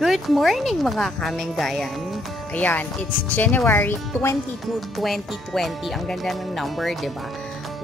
Good morning mga kamenggayan. Ayan, it's January 22, 2020. Ang ganda ng number, di ba?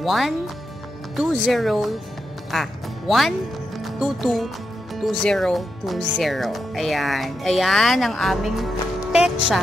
1, 2, 0, ah, 1, 2, 2, 2, 0, 2, 0. Ayan. Ayan ang aming petsa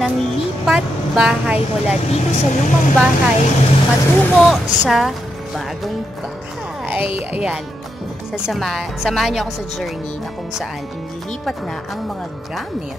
ng lipat bahay mula dito sa lumang bahay patungo sa bagong bahay. Ayan. Sasama, samahan niyo ako sa journey na kung saan inilipat na ang mga gamit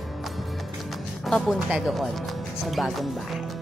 papunta doon sa bagong bahay.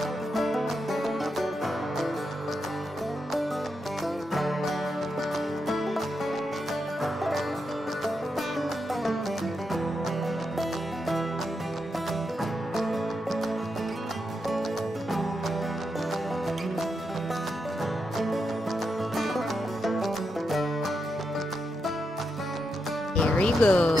Here we go.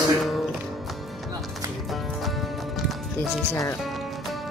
This is our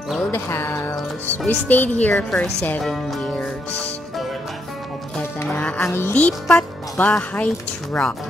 old house. We stayed here for seven years. At eto na ang lipat bahay truck.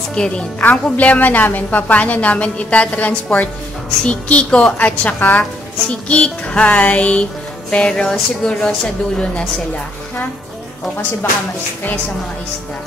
Let's get in. Ang problema namin, paano namin itatransport si Kiko at saka si Kikhay. Pero siguro sa dulo na sila. Ha? O kasi baka ma-stress ang mga isda.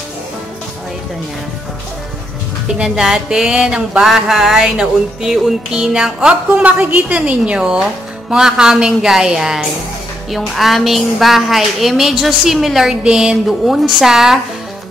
O ito na. Tingnan natin ang bahay na unti-unti nang... Op, kung makikita ninyo, mga kamenggayan, yung aming bahay, eh medyo similar din doon sa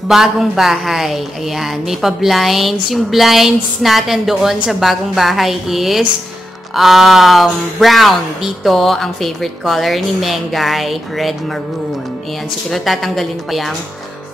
bagong bahay. Ayan, may pa-blinds. Yung blinds natin doon sa bagong bahay is um, brown. Dito, ang favorite color ni Mengay, red maroon. Ayan, so pero tatanggalin pa yung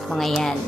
mga yan.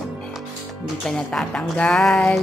Hindi pa natatanggal.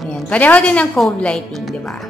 Ayan, pareho din ng cove lighting, di ba?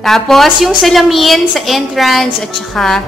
Tapos, yung salamin sa entrance at saka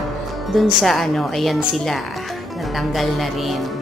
dun sa ano, ayan sila. Natanggal na rin.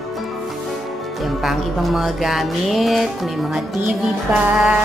Yan pa ang ibang mga gamit. May mga TV pa.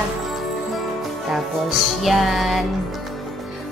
Tapos yan.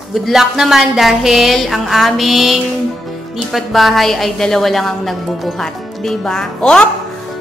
Good luck naman dahil ang aming lipat bahay ay dalawa lang ang nagbubuhat. ba? Diba? Op!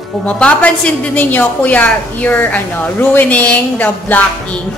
Kung mapapansin din ninyo, kuya, you're ano, ruining the blocking.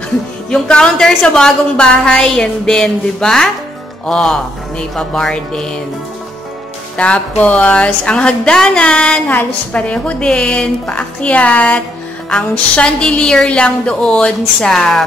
yung counter sa bagong bahay, yan din, di ba? Oh, may pa-bar din. Tapos, ang hagdanan, halos pareho din, paakyat. Ang chandelier lang doon sa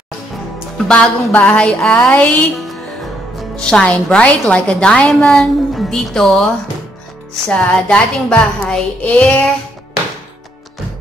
bagong bahay ay shine bright like a diamond. Dito, sa dating bahay, eh,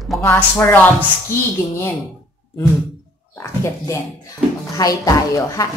mga Swarovski, ganyan. Mm, paakyat din. Mag-hi tayo, ha?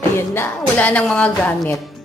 Ayun na, wala nang mga gamit.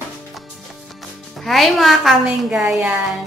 Hi mga kamenggayan!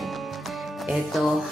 Ito,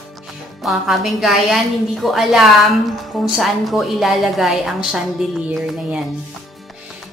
mga kamenggayan, hindi ko alam kung saan ko ilalagay ang chandelier na yan.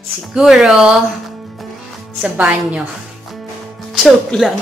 Siguro, sa banyo. Joke lang.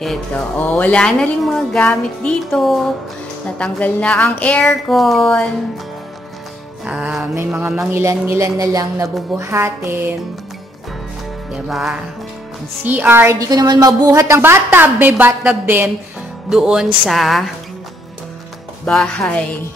Ito, oh, wala na rin mga gamit dito. Natanggal na ang aircon. Ah, may mga mangilan-ngilan na lang nabubuhatin. Diba? CR, di ko naman mabuhat ang bathtub. May bathtub din doon sa bahay.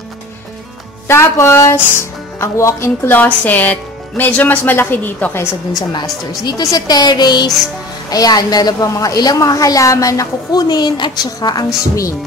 Tapos, ang walk-in closet, medyo mas malaki dito kaysa dun sa masters. Dito sa terrace, ayan, meron pang mga ilang mga halaman na kukunin at saka ang swing.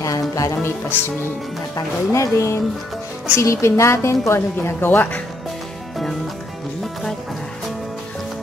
Ayan, parang may pa-swing. Natanggal na rin. Silipin natin kung ano ginagawa ng lipat bahay.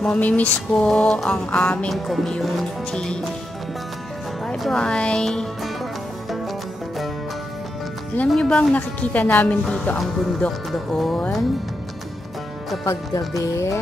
Mamimiss ko ang aming community. Bye-bye! Alam nyo bang nakikita namin dito ang bundok doon? Kapag gabi.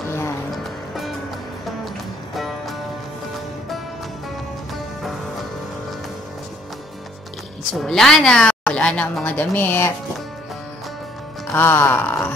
Ayan. So, wala na. Wala na ang mga damit. Ah,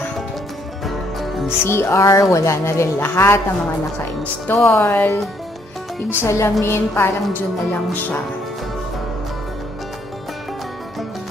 CR, wala na rin lahat ang mga naka-install. Yung salamin, parang dyan na lang siya.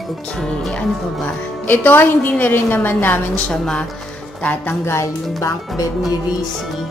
Okay, ano pa ba? Ito, hindi na rin naman namin siya matatanggal, yung bunk bed ni Rizzy.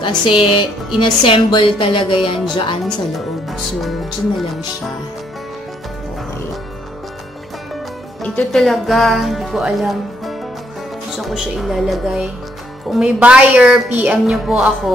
Kasi, inassemble talaga yan dyan sa loob. So, dyan na lang siya. Okay. Ito talaga, hindi ko alam. Gusto ko siya ilalagay. Kung may buyer, PM nyo po ako.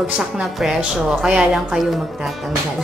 Bagsak na presyo. Kaya lang kayo magtatanggal.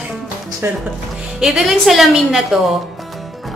Ito rin salamin na to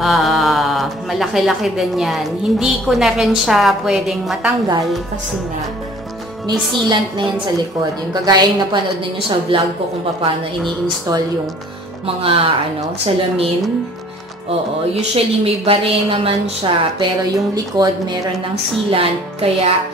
uh, malaki-laki din yan. Hindi ko na rin siya pwedeng matanggal kasi nga may sealant na yan sa likod. Yung kagaya yung napanood ninyo sa vlog ko kung paano ini-install yung mga ano, salamin. Oo, usually may bare naman siya, pero yung likod meron ng sealant, kaya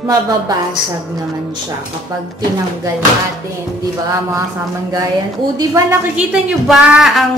mababasag naman siya kapag tinanggal natin, di ba mga kamanggayan? O, di ba nakikita nyo ba ang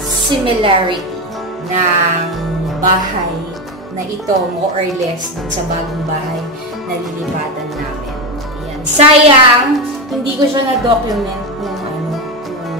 similarity ng bahay na ito more or less sa bagong bahay na lilipatan namin. Ayan. Sayang, hindi ko siya na-document kung ano,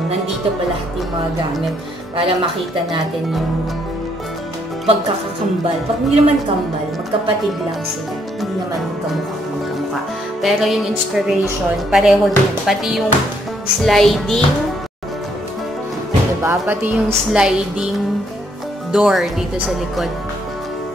nandito pa lahat yung mga gamit para makita natin yung pagkakakambal. Pag hindi naman kambal, magkapatid lang sila. Hindi naman kamukha kamukha. Pero yung inspiration, pareho din. Pati yung sliding ba? Pati yung sliding door dito sa likod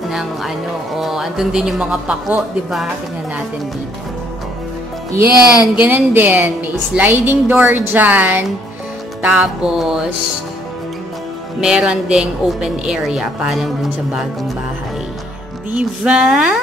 ng ano, o andun din yung mga pako, di ba? Tingnan natin dito. Yan, ganun din. May sliding door dyan. Tapos, meron ding open area parang dun sa bagong bahay. Di ba?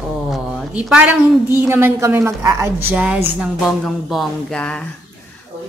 Oh, di parang hindi naman kami mag-a-adjust ng bonggang-bongga.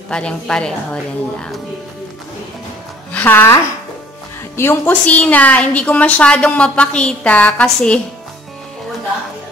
Parang pareho rin lang. Ha? Yung kusina, hindi ko masyadong mapakita kasi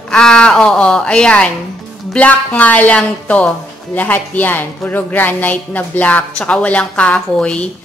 Ah, oo, ayan. Black nga lang to. Lahat yan. Puro granite na black. Tsaka walang kahoy.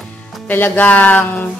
Talagang,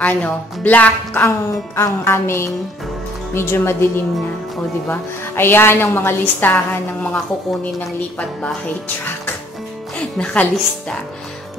ano, black ang, ang aming medyo madilim na. O, di ba? Ayan ang mga listahan ng mga kukunin ng lipat bahay truck. Nakalista.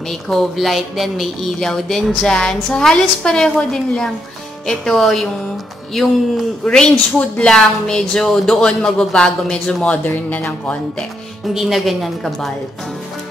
May cove light din, may ilaw din dyan. So, halos pareho din lang. Ito, yung, yung range hood lang, medyo doon magbabago, medyo modern na ng konti. Hindi na ganyan ka-bulky. Diba?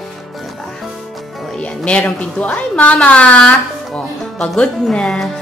Merong pinto. Ay, mama! O, pagod na.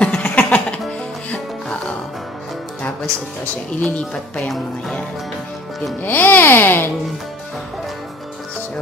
Oo. Tapos ito siya, ililipat pa yung mga yan. Ganyan. So,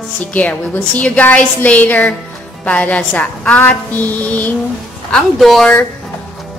sige, we will see you guys later para sa ating ang door.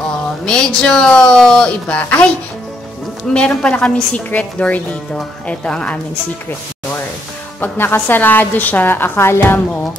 Oh, medyo iba. Ay, meron pala kami secret door dito. Ito ang aming secret door. Pag nakasarado siya, akala mo,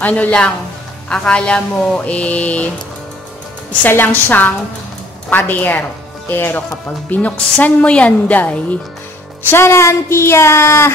ano lang, akala mo, eh, isa lang siyang pader. Pero kapag binuksan mo yan, day, tiya!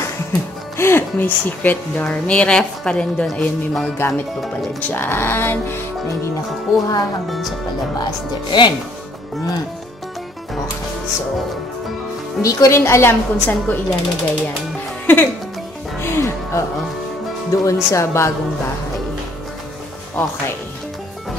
may secret door. May ref pa rin doon. Ayun, may mga gamit pa pala dyan na hindi nakakuha hanggang sa palabas. There. Mm. Okay, so, hindi ko rin alam kung saan ko ilalagay yan. Oo. Doon sa bagong bahay. Okay.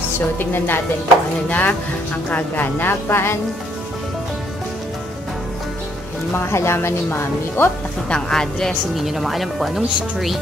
So, tingnan natin kung ano na ang kaganapan yung mga halaman ni Mami. O, nakita ang address. Hindi nyo naman alam kung anong street.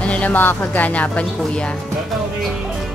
Ano na mga kaganapan, kuya? At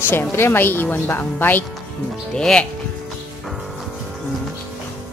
syempre, maiiwan ba ang bike? Hindi.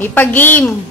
May pag-game.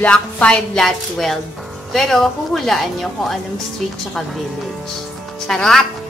Block 5, lot 12. Pero, huhulaan nyo kung anong street tsaka village. Sarap!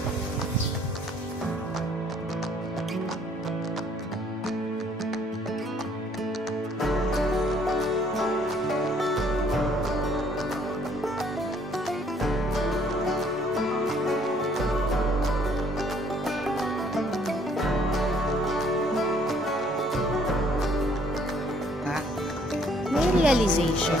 Realization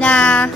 na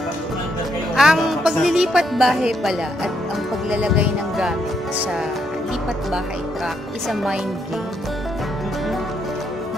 ang paglilipat bahay pala at ang paglalagay ng gamit sa lipat bahay truck is a mind game.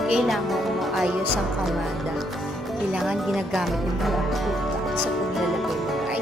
Kailangan mo ayos ang kamada. Kailangan ginagamit mo ang utak sa paglalagay ng ay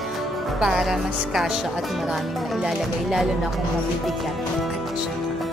para mas kasya at maraming mailalagay lalo na kung mabibigat at saka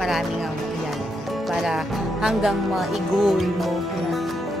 maraming ang mailalagay para hanggang ma-goal mo na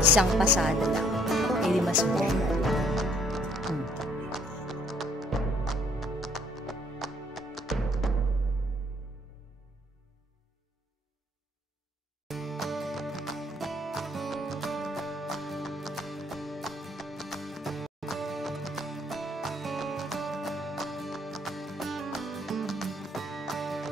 isang pasada lang. Hindi mas buhay.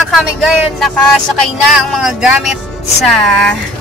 Mga kamigayan, nakasakay na ang mga gamit sa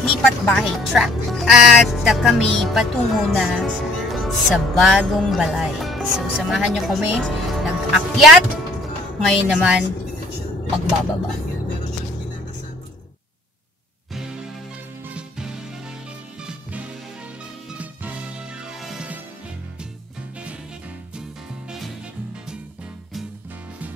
lipat bahay truck. At kami patungo na sa bagong balay. So, samahan nyo kami. Nag-akyat. Ngayon naman, pagbababa.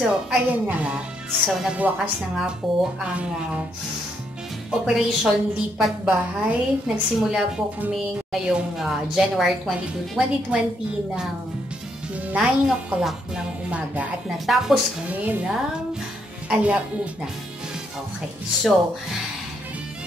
So, ayan na nga. So, nagwakas na nga po ang uh, Operation Lipat Bahay. Nagsimula po kami ngayong uh, January 22, 2020 ng 9 o'clock ng umaga at natapos kami ng alauna. Okay, so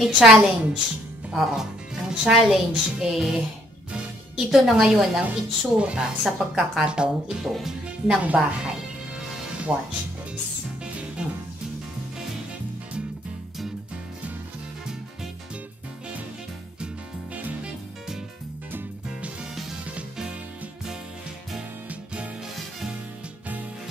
may challenge. Oo. Ang challenge eh ito na ngayon ang itsura sa pagkakataong ito ng bahay. Watch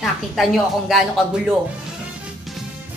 Nakita nyo akong gaano kagulo.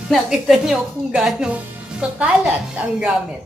Nakita nyo kung gaano kakalat ang gamit.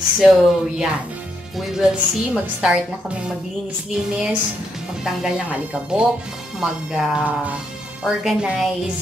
So, yan. We will see. Mag-start na kaming maglinis-linis, magtanggal ng alikabok, mag-organize,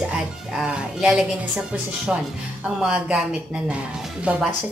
uh, at uh, ilalagay na sa posisyon ang mga gamit na na ibaba sa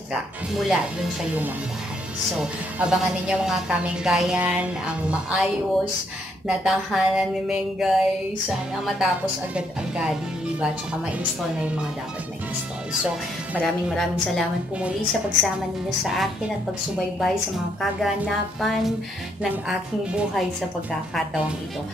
mula dun sa lumang bahay. So, abangan ninyo mga kaming gayan, ang maayos, na tahanan ni Mengay. Sana matapos agad-agad, di ba? Tsaka ma-install na yung mga dapat ma-install. So, maraming maraming salamat po muli sa pagsama ninyo sa akin at pagsubaybay sa mga kaganapan ng aking buhay sa pagkakataong ito.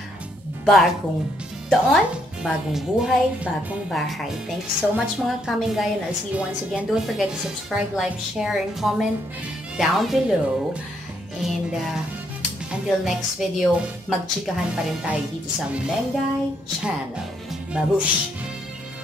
Bagong taon, bagong buhay, bagong bahay. Thanks so much mga kaming gaya. I'll see you once again. Don't forget to subscribe, like, share, and comment down below. And uh, until next video, magchikahan pa rin tayo dito sa Mengay Channel. Babush!